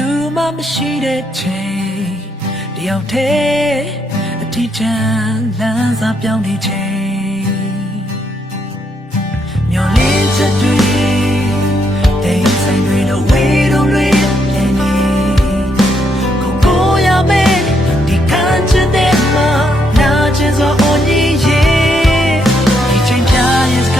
ချိန်နာမဘသူမှမရှိတဲ့ချိန်တယောက်တည်းအထီးချမ်းလမ်းစာပြောင်းနေချိန်